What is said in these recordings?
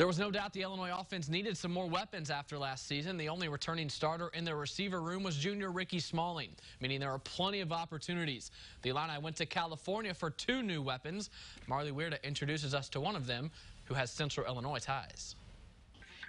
There was no doubt the Illinois offense needed some more weapons after last season. The only returning starter in their receiver room was junior Ricky Smalling, meaning there are plenty of opportunities. The Illini went to California for two new weapons. Marley Weirda introduces us to one of them who has Central Illinois ties.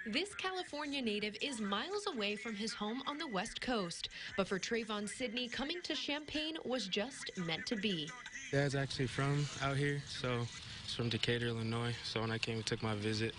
This California native is miles away from his home on the West Coast. But for Trevon Sidney, coming to Champaign was just meant to be. Dad's actually from out here, so he's from Decatur, Illinois. So when I came and took my visit,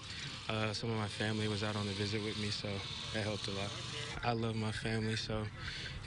uh, some of my family was out on the visit with me, so that helped a lot. I love my family, so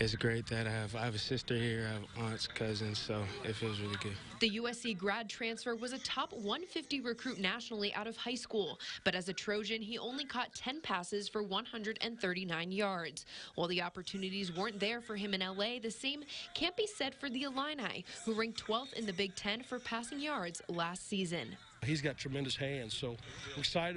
it's great that I have I have a sister here, I have aunts, cousins, so it feels really good. The USC grad transfer was a top 150 recruit nationally out of high school, but as a Trojan, he only caught 10 passes for 139 yards. While the opportunities weren't there for him in LA, the same can't be said for the Illini, who ranked 12th in the Big Ten for passing yards last season. He's got tremendous hands, so I'm excited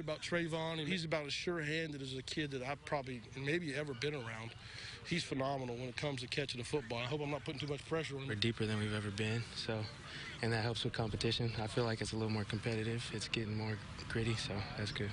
about Trevon, and he's about as sure-handed as a kid that I've probably maybe ever been around. He's phenomenal when it comes to catching the football. I hope I'm not putting too much pressure on him. We're deeper than we've ever been, so and that helps with competition. I feel like it's a little more competitive. It's getting more gritty, so that's good.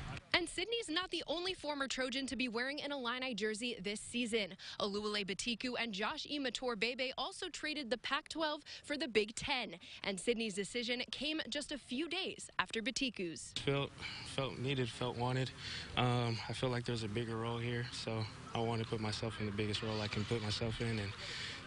And Sidney's not the only former Trojan to be wearing an Illini jersey this season. Oluwole Betiku and Josh Imatorbhebhe also traded the Pac-12 for the Big Ten. And Sidney's decision came just a few days after Betiku's. Felt felt needed, felt wanted. Um, I feel like there's a bigger role here, so I want to put myself in the biggest role I can put myself in, and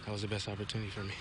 that was the best opportunity for me.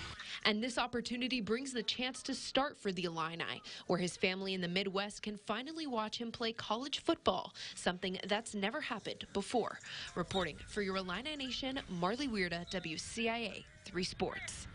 And this opportunity brings the chance to start for the Illini, where his family in the Midwest can finally watch him play college football, something that's never happened before. Reporting for your Illini Nation, Marley Weirda, WCIA 3 Sports.